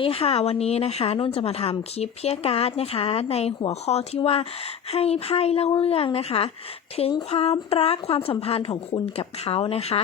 ดีค่ะวันนี้นะคะนุ่นจะมาทำคลิปเพียการ์ดนะคะ ในหัวข้อที่ว่าให้ไพ่เล่าเรื่องนะคะ ถึงความรักความสัมพันธ์ของคุณกับเขานะคะ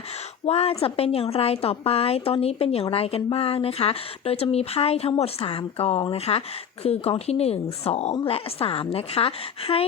ว่าจะเป็นอย่างไรต่อไปตอนนี้เป็นอย่างไรกันบ้างนะคะ โดยจะมีไพ่ทั้งหมด 3 กองนะคะ คือกองที่ 1 2 และ 3 นะคะ ให้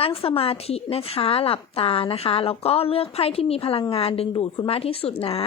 ตั้งสมาธินะคะหลับตานะคะแล้วก็เลือกไพ่ที่มีพลังงานดึงดูดคุณมากที่สุดนะ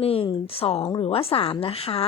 1 2 หรือว่า 3 นะคะ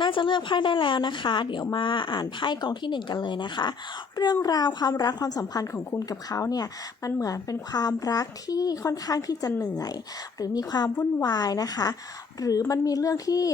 น่าจะเลือกไพ่ได้แล้วนะคะ เดี๋ยวมาอ่านไพ่กองที่หนึ่งกันเลยนะคะ เรื่องราวความรักความสัมพันธ์ของคุณกับเขาเนี่ยมันเหมือนเป็นความรักที่ค่อนข้างที่จะเหนื่อย หรือมีความวุ่นวายนะคะ หรือมันมีเรื่องที่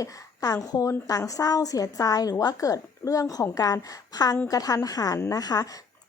ต่างคนต่างเศร้าเสียใจหรือว่าเกิดเรื่องของการพังกระทันหันนะคะ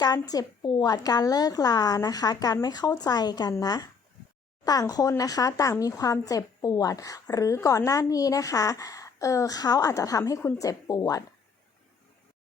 การเจ็บปวดการเลิกลานะคะ การไม่เข้าใจกันนะต่างคนนะคะต่างมีความเจ็บปวด หรือก่อนหน้านี้นะคะ เออเขาอาจจะทำให้คุณเจ็บปวด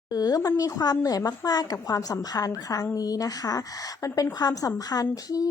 หรือมันมีความเหนื่อยมาก ๆ กับความสัมพันธ์ครั้งนี้นะคะ มันเป็นความสัมพันธ์ที่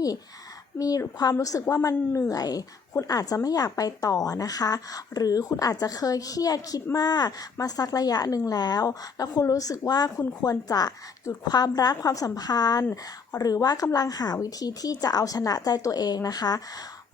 มีความรู้สึกว่ามันเหนื่อย คุณอาจจะไม่อยากไปต่อนะคะ หรือคุณอาจจะเคยเครียดคิดมาก มาสักระยะหนึ่งแล้ว แล้วคุณรู้สึกว่าคุณควรจะหยุดความรักความสัมพันธ์ หรือว่ากำลังหาวิธีที่จะเอาชนะใจตัวเองนะคะ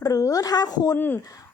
หรือถ้าคุณ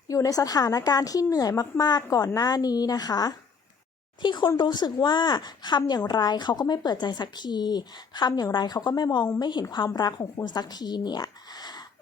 อยู่ในสถานการณ์ที่เหนื่อยมากๆก่อนหน้านี้นะคะ ที่คุณรู้สึกว่าทำอย่างไรเขาก็ไม่เปิดใจสักทีทำอย่างไรเขาก็ไม่มองไม่เห็นความรักของคุณสักทีเนี่ย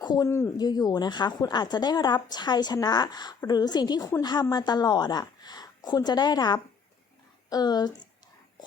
คุณอยู่ๆนะคะ คุณอาจจะได้รับชัยชนะ หรือสิ่งที่คุณทำมาตลอดอะ่ะ คุณจะได้รับเออ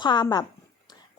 ความแบบ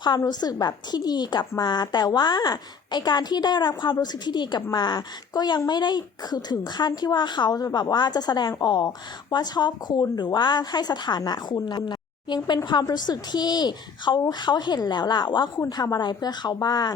ความรู้สึกแบบที่ดีกลับมา แต่ว่าไอการที่ได้รับความรู้สึกที่ดีกลับมา ก็ยังไม่ได้คือถึงขั้นที่ว่าเขาจะแบบว่าจะแสดงออกว่าชอบคุณหรือว่าให้สถานะคุณนะยังเป็นความรู้สึกที่เขาเขาเห็นแล้วล่ะว่าคุณทำอะไรเพื่อเขาบ้าง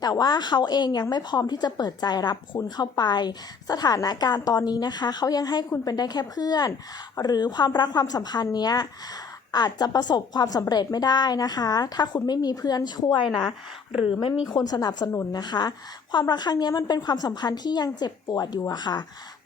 แต่ว่าเขาเองยังไม่พร้อมที่จะเปิดใจรับคุณเข้าไป สถานการณ์ตอนนี้นะคะ เขายังให้คุณเป็นได้แค่เพื่อน หรือความรักความสัมพันธ์เนี้ย อาจจะประสบความสำเร็จไม่ได้นะคะ ถ้าคุณไม่มีเพื่อนช่วยนะ หรือไม่มีคนสนับสนุนนะคะ ความรักครั้งนี้มันเป็นความสัมพันธ์ที่ยังเจ็บปวดอยู่อะค่ะ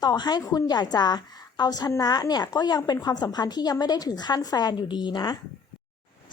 ต่อให้คุณอยากจะเอาชนะเนี่ยก็ยังเป็นความสัมพันธ์ที่ยังไม่ได้ถึงขั้นแฟนอยู่ดีนะ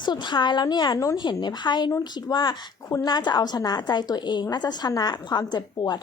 สุดท้ายแล้วเนี่ยนุ่นเห็นในไพ่นุ่นคิดว่า คุณน่าจะเอาชนะใจตัวเอง น่าจะชนะความเจ็บปวด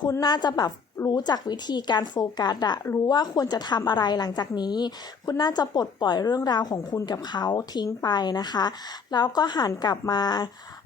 คุณน่าจะแบบ รู้จักวิธีการโฟกัสอะรู้ว่าควรจะทำอะไรหลังจากนี้ คุณน่าจะปลดปล่อยเรื่องราวของคุณกับเขาทิ้งไปนะคะ แล้วก็หันกลับมา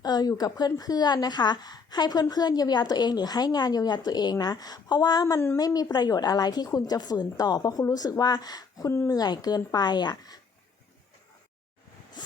เอออยู่กับเพื่อนๆนะคะ ให้เพื่อนๆเยียวยาตัวเองหรือให้งานเยียวยาตัวเองนะ เพราะว่ามันไม่มีประโยชน์อะไรที่คุณจะฝืนต่อ เพราะคุณรู้สึกว่าคุณเหนื่อยเกินไปอะ่ะ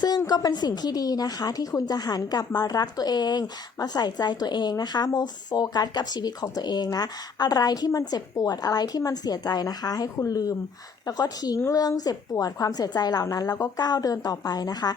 ซึ่งก็เป็นสิ่งที่ดีนะคะ ที่คุณจะหันกลับมารักตัวเอง มาใส่ใจตัวเองนะคะโมโฟกัสกับชีวิตของตัวเองนะ อะไรที่มันเจ็บปวดอะไรที่มันเสียใจนะคะ ให้คุณลืม แล้วก็ทิ้งเรื่องเจ็บปวดความเสียใจเหล่านั้น แล้วก็ก้าวเดินต่อไปนะคะ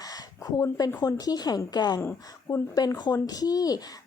คุณเป็นคนที่แข็งแกร่ง คุณเป็นคนที่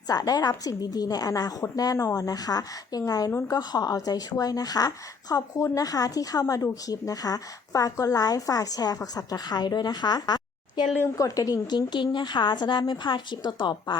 จะได้รับสิ่งดีๆ ในอนาคตแน่นอนนะคะ ยังไงนุ่นก็ขอเอาใจช่วยนะคะ ขอบคุณนะคะที่เข้ามาดูคลิปนะคะ ฝากกดไลค์ฝากแชร์ฝากสับตะไคร้ด้วยนะคะ อย่าลืมกดกระดิ่งกิ้งกิ้งๆนะคะ จะได้ไม่พลาดคลิปต่อๆไป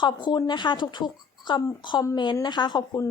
ขอบคุณนะคะทุกๆคอมคอมเมนต์นะคะ ขอบคุณ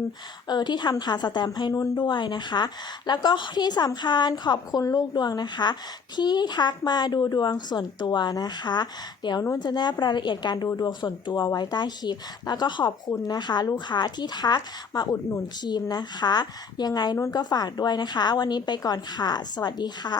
เออที่ทำทานสแตมให้นุ่นด้วยนะคะ แล้วก็ที่สำคัญขอบคุณลูกดวงนะคะ ที่ทักมาดูดวงส่วนตัวนะคะ เดี๋ยวนุ่นจะแนบรายละเอียดการดูดวงส่วนตัวไว้ใต้คลิป แล้วก็ขอบคุณนะคะ ลูกค้าที่ทักมาอุดหนุนครีมนะคะ ยังไงนุ่นก็ฝากด้วยนะคะ วันนี้ไปก่อนค่ะ สวัสดีค่ะ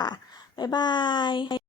บ๊ายบาย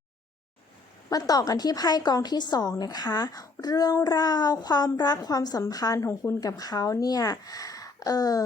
มาต่อกันที่ไพ่กองที่สองนะคะ เรื่องราวความรักความสัมพันธ์ของคุณกับเขาเนี่ย เออ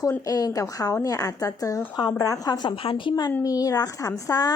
คุณเองกับเขาเนี่ยอาจจะเจอความรักความสัมพันธ์ที่มันมีรักสามเศร้า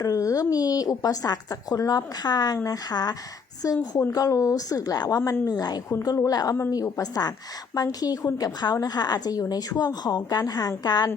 หรือมีอุปสรรคจากคนรอบข้างนะคะ ซึ่งคุณก็รู้สึกแหละว่ามันเหนื่อย คุณก็รู้แหละว่ามันมีอุปสรรค บางทีคุณกับเขานะคะ อาจจะอยู่ในช่วงของการห่างกัน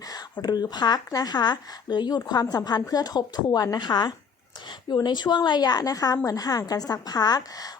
หรือพักนะคะ หรือหยุดความสัมพันธ์เพื่อทบทวนนะคะ อยู่ในช่วงระยะนะคะ เหมือนห่างกันสักพัก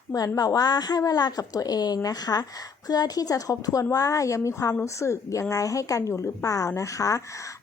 เหมือนแบบว่าให้เวลากับตัวเองนะคะ เพื่อที่จะทบทวนว่ายังมีความรู้สึกยังไงให้กันอยู่หรือเปล่านะคะ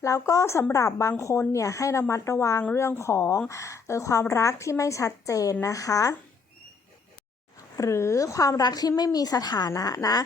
แล้วก็สำหรับบางคนเนี่ยให้ระมัดระวังเรื่องของออความรักที่ไม่ชัดเจนนะคะ หรือความรักที่ไม่มีสถานะนะ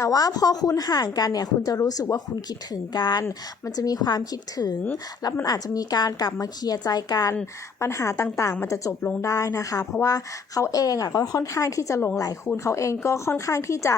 แต่ว่าพอคุณห่างกันเนี่ยคุณจะรู้สึกว่าคุณคิดถึงกัน มันจะมีความคิดถึง แล้วมันอาจจะมีการกลับมาเคลียร์ใจกัน ปัญหาต่างๆ มันจะจบลงได้นะคะ เพราะว่าเขาเองอะก็ค่อนข้างที่จะหลงไหลคุณเขาเองก็ค่อนข้างที่จะ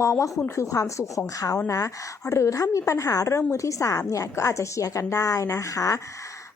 มองว่าคุณคือความสุขของเขานะ หรือถ้ามีปัญหาเรื่องมือที่สามเนี่ยก็อาจจะเคลียร์กันได้นะคะ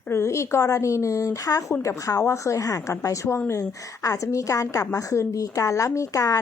หรืออีกกรณีหนึ่งถ้าคุณกับเขาอะเคยห่างกันไปช่วงหนึ่งอาจจะมีการกลับมาคืนดีกัน แล้วมีการ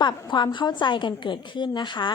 ปรับความเข้าใจกันเกิดขึ้นนะคะ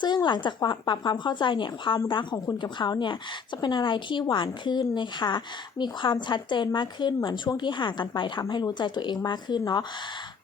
ซึ่งหลังจากปรับความเข้าใจเนี่ยความรักของคุณกับเขาเนี่ยจะเป็นอะไรที่หวานขึ้นนะคะ มีความชัดเจนมากขึ้นเหมือนช่วงที่ห่างกันไปทำให้รู้ใจตัวเองมากขึ้นเนาะ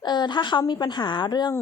เออถ้าเขามีปัญหาเรื่อง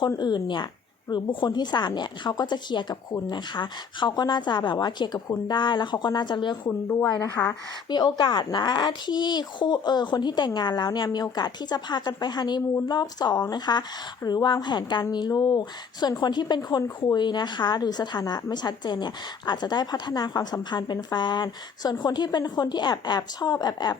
คนอื่นเนี่ย หรือบุคคลที่สามเนี่ยเขาก็จะเคลียร์กับคุณนะคะเขาก็น่าจะแบบว่าเคลียร์กับคุณได้ แล้วเขาก็น่าจะเลือกคุณด้วยนะคะ มีโอกาสนะที่คู่เออคนที่แต่งงานแล้วเนี่ยมีโอกาสที่จะพากันไปฮันนีมูนรอบสองนะคะหรือวางแผนการมีลูก ส่วนคนที่เป็นคนคุยนะคะ หรือสถานะไม่ชัดเจนเนี่ยอาจจะได้พัฒนาความสัมพันธ์เป็นแฟน ส่วนคนที่เป็นคนที่แอบแอบชอบแอบแอบ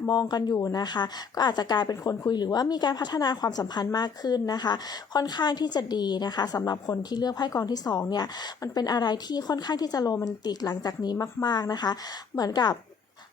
มองกันอยู่นะคะ ก็อาจจะกลายเป็นคนคุยหรือว่ามีการพัฒนาความสัมพันธ์มากขึ้นนะคะ ค่อนข้างที่จะดีนะคะสำหรับคนที่เลือกไพ่กองที่สองเนี่ยมันเป็นอะไรที่ค่อนข้างที่จะโรแมนติกหลังจากนี้มาก ๆนะคะ เหมือนกับ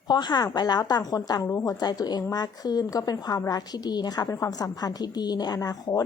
พอห่างไปแล้วต่างคนต่างรู้หัวใจตัวเองมากขึ้น ก็เป็นความรักที่ดีนะคะ เป็นความสัมพันธ์ที่ดีในอนาคต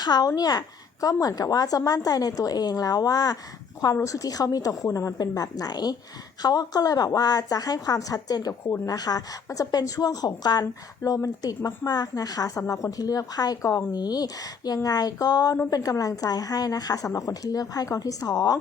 เขาเนี่ยก็เหมือนกับว่าจะมั่นใจในตัวเองแล้วว่า ความรู้สึกที่เขามีต่อคุณนะมันเป็นแบบไหน เขาก็เลยแบบว่าจะให้ความชัดเจนกับคุณนะคะ มันจะเป็นช่วงของการโรแมนติกมาก ๆนะคะสำหรับคนที่เลือกไพ่กองนี้ ยังไงก็นุ่นเป็นกำลังใจให้นะคะสำหรับคนที่เลือกไพ่กองที่สอง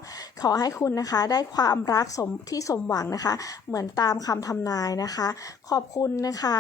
ขอให้คุณนะคะ ได้ความรักสมที่สมหวังนะคะ เหมือนตามคำทำนายนะคะ ขอบคุณนะคะ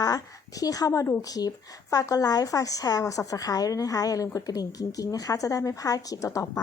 ที่เข้ามาดูคลิป ฝากกดไลค์ ฝากแชร์ ฝาก subscribe ด้วยนะคะ อย่าลืมกดกระดิ่งกิ๊งๆนะคะ จะได้ไม่พลาดคลิปต่อๆไป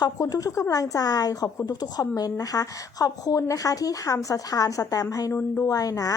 ขอบคุณทุกๆกำลังใจขอบคุณทุกๆคอมเมนต์นะคะ ขอบคุณนะคะที่ทำสถานสแตมให้นุ่นด้วยนะ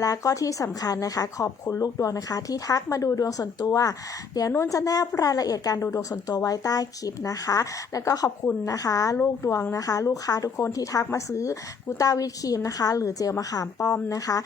และก็ที่สำคัญนะคะ ขอบคุณลูกดวงนะคะ ที่ทักมาดูดวงส่วนตัว เดี๋ยวนุ่นจะแนบรายละเอียดการดูดวงส่วนตัวไว้ใต้คลิปนะคะ แล้วก็ขอบคุณนะคะ ลูกดวงนะคะ ลูกค้าทุกคนที่ทักมาซื้อกูต้าวิตครีมนะคะ หรือเจลมะขามป้อมนะคะ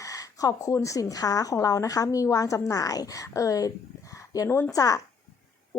ขอบคุณสินค้าของเรานะคะ มีวางจำหน่าย เออเดี๋ยวนุ่นจะ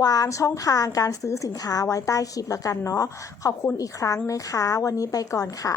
วางช่องทางการซื้อสินค้าไว้ใต้คลิปแล้วกันเนาะขอบคุณอีกครั้งนะคะ วันนี้ไปก่อนค่ะ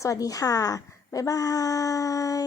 สวัสดีค่ะ บ๊ายบาย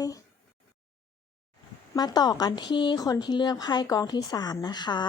มาต่อกันที่คนที่เลือกไพ่กองที่สามนะคะ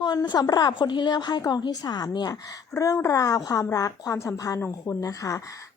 คนสำหรับคนที่เลือกไพ่กองที่สามเนี่ยเรื่องราวความรักความสัมพันธ์ของคุณนะคะ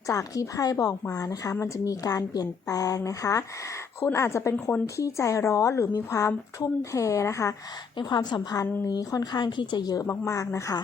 จากที่ไพ่บอกมานะคะ มันจะมีการเปลี่ยนแปลงนะคะ คุณอาจจะเป็นคนที่ใจร้อนหรือมีความทุ่มเทนะคะ ในความสัมพันธ์นี้ค่อนข้างที่จะเยอะมากๆนะคะ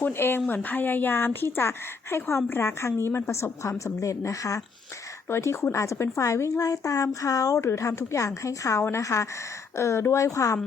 คุณเองเหมือนพยายามที่จะให้ความรักครั้งนี้มันประสบความสำเร็จนะคะโดยที่คุณอาจจะเป็นฝ่ายวิ่งไล่ตามเขา หรือทำทุกอย่างให้เขานะคะ เออด้วยความ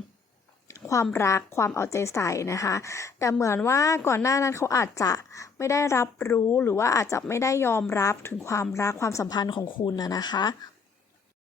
ความรักความเอาใจใส่นะคะ แต่เหมือนว่าก่อนหน้านั้นเขาอาจจะไม่ได้รับรู้หรือว่าอาจจะไม่ได้ยอมรับถึงความรักความสัมพันธ์ของคุณนะนะคะ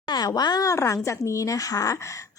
แต่ว่าหลังจากนี้นะคะ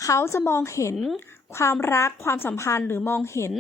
เขาจะมองเห็นความรักความสัมพันธ์หรือมองเห็น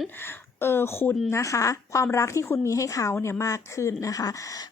เออคุณนะคะ ความรักที่คุณมีให้เขาเนี่ยมากขึ้นนะคะ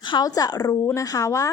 เขาจะรู้นะคะว่า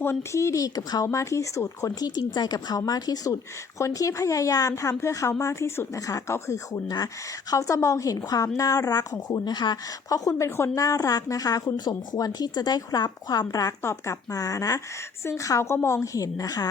คนที่ดีกับเขามากที่สุด คนที่จริงใจกับเขามากที่สุด คนที่พยายามทำเพื่อเขามากที่สุดนะคะ ก็คือคุณนะเขาจะมองเห็นความน่ารักของคุณนะคะ เพราะคุณเป็นคนน่ารักนะคะ คุณสมควรที่จะได้รับความรักตอบกลับมานะซึ่งเขาก็มองเห็นนะคะ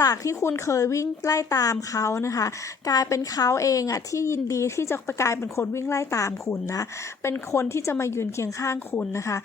จากที่คุณเคยวิ่งไล่ตามเขานะคะ กลายเป็นเขาเองอะที่ยินดีที่จะกลายเป็นคนวิ่งไล่ตามามคุณนะ เป็นคนที่จะมายืนเคียงข้างคุณนะคะ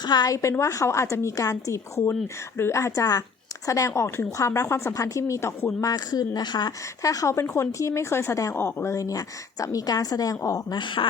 ใครเป็นว่าเขาอาจจะมีการจีบคุณ หรืออาจจะแสดงออกถึงความรักความสัมพันธ์ที่มีต่อคุณมากขึ้นนะคะ ถ้าเขาเป็นคนที่ไม่เคยแสดงออกเลยเนี่ย จะมีการแสดงออกนะคะ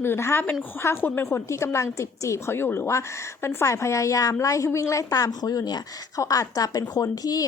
หรือถ้าเป็นถ้าคุณเป็นคนที่กำลังจีบจีบเขาอยู่หรือว่าเป็นฝ่ายพยายามไล่วิ่งไล่ตามเขาอยู่เนี่ย เขาอาจจะเป็นคนที่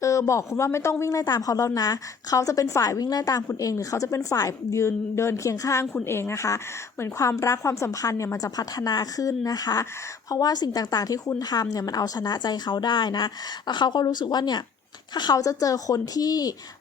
เออบอกคุณว่าไม่ต้องวิ่งไล่ตามเขาแล้วนะ เขาจะเป็นฝ่ายวิ่งไล่ตามคุณเอง หรือเขาจะเป็นฝ่ายยืนเดินเคียงข้างคุณเองนะคะ เหมือนความรักความสัมพันธ์เนี่ยมันจะพัฒนาขึ้นนะคะ เพราะว่าสิ่งต่างๆที่คุณทำเนี่ยมันเอาชนะใจเขาได้นะ แล้วเขาก็รู้สึกว่าเนี่ยถ้าเขาจะเจอคนที่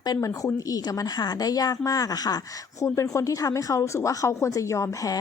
เป็นเหมือนคุณอีกมันหาได้ยากมากอะค่ะ คุณเป็นคนที่ทำให้เขารู้สึกว่าเขาควรจะยอมแพ้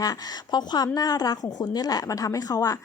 เพราะความน่ารักของคุณเนี่ยแหละ มันทำให้เขาอะ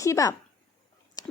ที่แบบ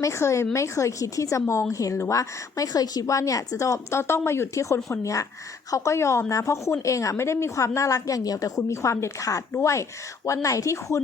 ไม่เคยไม่เคยคิดที่จะมองเห็นหรือว่า ไม่เคยคิดว่าเนี่ยจะต้องต้องต้องมาหยุดที่คนคนนี้เขาก็ยอมนะ เพราะคุณเองอะไม่ได้มีความน่ารักอย่างเดียว แต่คุณมีความเด็ดขาดด้วย วันไหนที่คุณ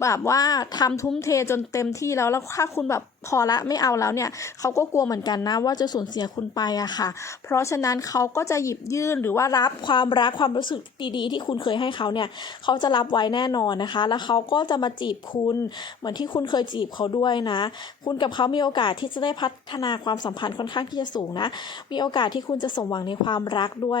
แบบว่าทำทุ่มเทจนเต็มที่แล้วแล้วถ้าคุณแบบพอละไม่เอาแล้วเนี่ยเขาก็กลัวเหมือนกันนะว่าจะสูญเสียคุณไปอะค่ะ เพราะฉะนั้นเขาก็จะหยิบยื่นหรือว่ารับความรักความรู้สึกดีๆ ที่คุณเคยให้เขาเนี่ยเขาจะรับไว้แน่นอนนะคะ แล้วเขาก็จะมาจีบคุณเหมือนที่คุณเคยจีบเขาด้วยนะ คุณกับเขามีโอกาสที่จะได้พัฒนาความสัมพันธ์ค่อนข้างที่จะสูงนะ มีโอกาสที่คุณจะสมหวังในความรักด้วย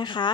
นะคะ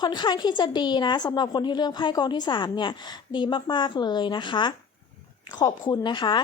ค่อนข้างที่จะดีนะสำหรับคนที่เลือกไพ่กองที่ 3 เนี่ย ดีมากๆเลยนะคะ ขอบคุณนะคะ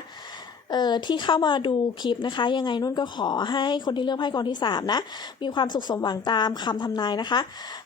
เอ่อที่เข้ามาดูคลิปนะคะ ยังไงนุ่นก็ขอให้คนที่เลือกไพ่กองที่ 3 นะ มีความสุขสมหวังตามคำทำนายนะคะ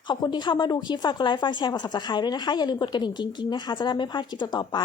ขอบคุณที่เข้ามาดูคลิปฝากกดไลค์ฝากแชร์ฝาก subscribe ด้วยนะคะ อย่าลืมกดกระดิ่งกิ๊งๆนะคะ จะได้ไม่พลาดคลิปต่อๆไป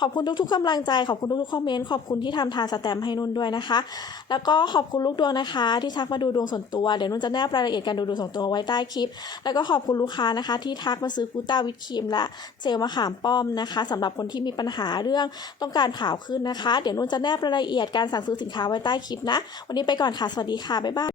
ขอบคุณทุกๆกำลังใจขอบคุณทุกๆคอมเมนต์ขอบคุณที่ทำทานสแตมให้นุ่นด้วยนะคะ แล้วก็ขอบคุณลูกดวงนะคะ ที่ทักมาดูดวงส่วนตัวเดี๋ยวนุ่นจะแนบรายละเอียดการดูดวงส่วนตัวไว้ใต้คลิป แล้วก็ขอบคุณลูกค้านะคะ ที่ทักมาซื้อกูต้าวิตครีมและเจลมะขามป้อมนะคะสำหรับคนที่มีปัญหาเรื่องต้องการข่าวขึ้นนะคะ เดี๋ยวนุ่นจะแนบรายละเอียดการสั่งซื้อสินค้าไว้ใต้คลิปนะ วันนี้ไปก่อนค่ะ สวัสดีค่ะ บ๊ายบาย